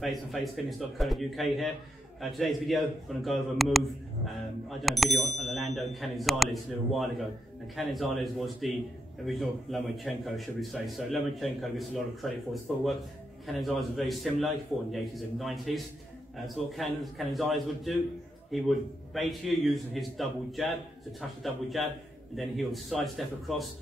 guys, faceandfacefitness.co.uk here. Uh, today's video, I'm going to go over a move. Um, I done a video on Orlando Canizales a little while ago. And Canizales was the original Lomachenko, should we say. So Lomachenko gets a lot of credit for his footwork. Canizales is very similar, he fought in the 80s and 90s. Uh, so what Can Canizales would do, he would bait you using his double jab, to touch the double jab, and then he would sidestep across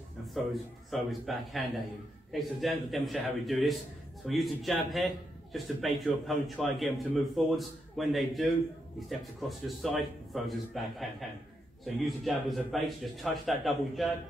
and throw his, throw his backhand at you. Okay, so then we'll demonstrate how we do this. So we use the jab here, just to bait your opponent, try and get him to move forwards. When they do, he steps across to the side and throws his backhand. hand. So use the jab as a base, just touch that double jab.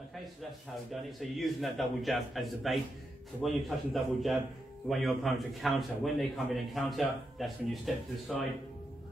Okay, so that's how we've done it. So you're using that double jab as the bait. So when you're touching double jab, when your opponent to counter. When they come in and counter, that's when you step to the side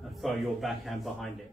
and throw your backhand behind it.